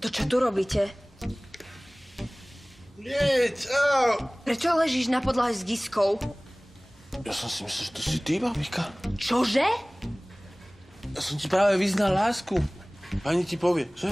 To čo tu robíte? Nie, čau. Prečo ležíš na podlahe s diskou? Ja som si myslel, že to si ty, babika. Čože? Ja som ti práve vyznal lásku. Pani ti povie, že?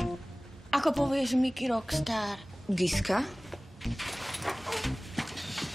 Ako povieš Mickey Rockstar? Diska?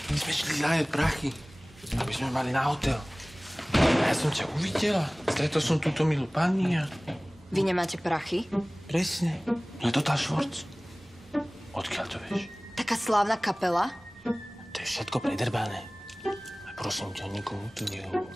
My sme šli zájať prachy, aby sme mali na hotel. A ja som ťa uvidela. Stretol som túto milú pani a... Vy nemáte prachy? Presne. To je Total Schwarz. Odkiaľ to vieš? Taká slávna kapela? To je všetko predrbané. A prosím ťa, nikomu to nehovor.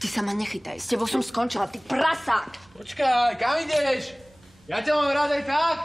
Ty sa ma nechytaj. S tebou som skončila, ty prasák! Počkaj, kam ideš? Ja ťa mám rád aj tak.